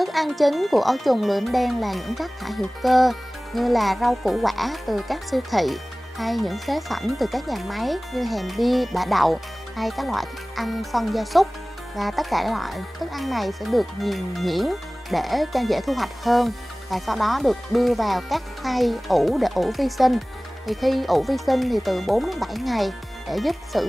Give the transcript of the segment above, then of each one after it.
thức ăn chính của ấu trùng lửa đen là những rác thải hữu cơ như là rau củ quả từ các siêu thị hay những phế phẩm từ các nhà máy như hèm bia, bã đậu hay các loại thức ăn phân gia súc. Và tất cả loại thức ăn này sẽ được nghiền nhuyễn để cho dễ thu hoạch hơn và sau đó được đưa vào các khay ủ để ủ vi sinh. Thì khi ủ vi sinh thì từ 4 đến 7 ngày để giúp xử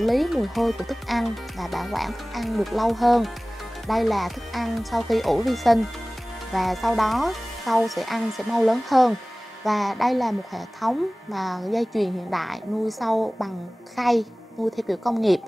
lý mùi hôi của thức ăn và bảo quản thức ăn được lâu hơn. Đây là thức ăn sau khi ủ vi sinh và sau đó sâu sẽ ăn sẽ mau lớn hơn. Và đây là một hệ thống mà dây chuyền hiện đại nuôi sâu bằng khay, nuôi theo kiểu công nghiệp.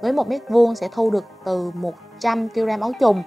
Với một mét vuông sẽ thu được từ 100 kg ấu trùng.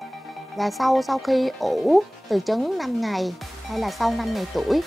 Và sau sau khi ủ từ trứng 5 ngày hay là sau 5 ngày tuổi,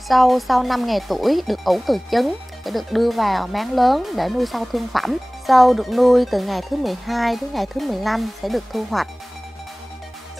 sau sau 5 ngày tuổi được ủ từ trứng sẽ được đưa vào máng lớn để nuôi sâu thương phẩm. Sâu được nuôi từ ngày thứ 12 đến ngày thứ 15 sẽ được thu hoạch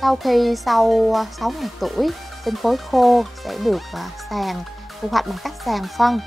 sau khi sau à, 6 ngày tuổi tinh khối khô sẽ được sàng sàn thu hoạch bằng cách sàn phân.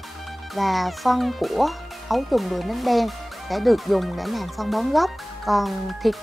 Và phân của ấu trùng đuôi nến đen sẽ được dùng để làm phân bón gốc. Còn thịt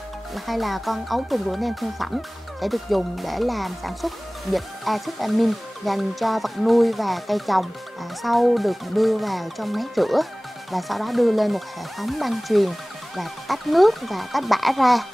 hay là con ấu trùng đuôi đen thương phẩm sẽ được dùng để làm sản xuất dịch axit amin dành cho vật nuôi và cây trồng à, sau được đưa vào trong máy rửa. Và sau đó đưa lên một hệ thống băng truyền và tách nước và tách bã ra.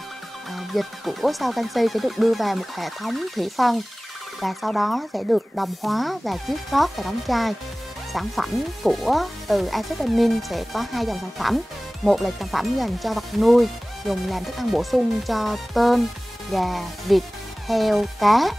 Ờ, dịch của sao canxi sẽ được đưa vào một hệ thống thủy phân và sau đó sẽ được đồng hóa và chiết rót và đóng chai. Sản phẩm của, từ axit amin sẽ có hai dòng sản phẩm. Một là sản phẩm dành cho vật nuôi, dùng làm thức ăn bổ sung cho tôm, gà, vịt, heo, cá,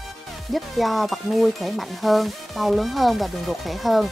giúp cho vật nuôi khỏe mạnh hơn, mau lớn hơn và đường ruột khỏe hơn.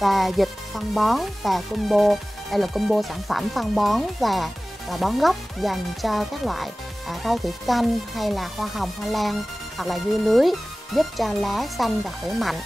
Và dịch phân bón và combo, đây là combo sản phẩm phân bón và và bón gốc dành cho các loại à, rau thủy canh hay là hoa hồng hoa lan hoặc là dưa lưới giúp cho lá xanh và khỏe mạnh.